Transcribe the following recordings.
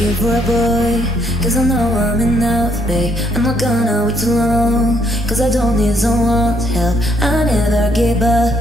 looking for a boy. Cause I know I'm enough, babe. I'm not gonna wait too long. Cause I don't need someone's help. I never give up.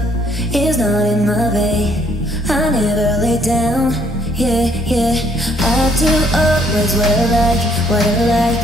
It's not in my vein I never lay down. Yeah, yeah. I do always what I like What I like.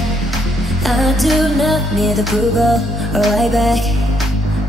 I do not need approval or right back.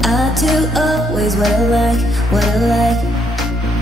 I do always what I like What I like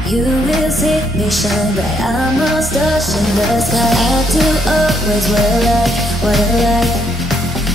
you will see me shine bright. I'm a star in the sky. I do always what I like, what I like.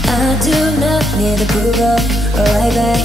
I do not need approval or right back.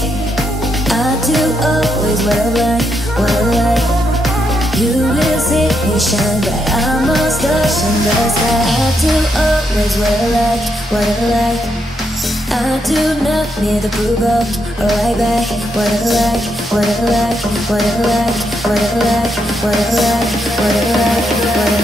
I do always what I like, what I like. You will see me shine bright. I'm a star in the sky. I do always what I like, what I like I do not need approval or right back. What I like, what I like, what I like, what I like, what I like, what I like, what I like,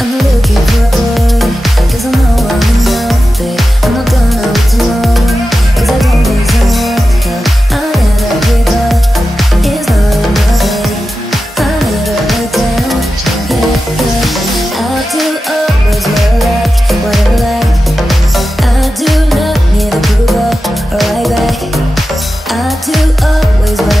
sky.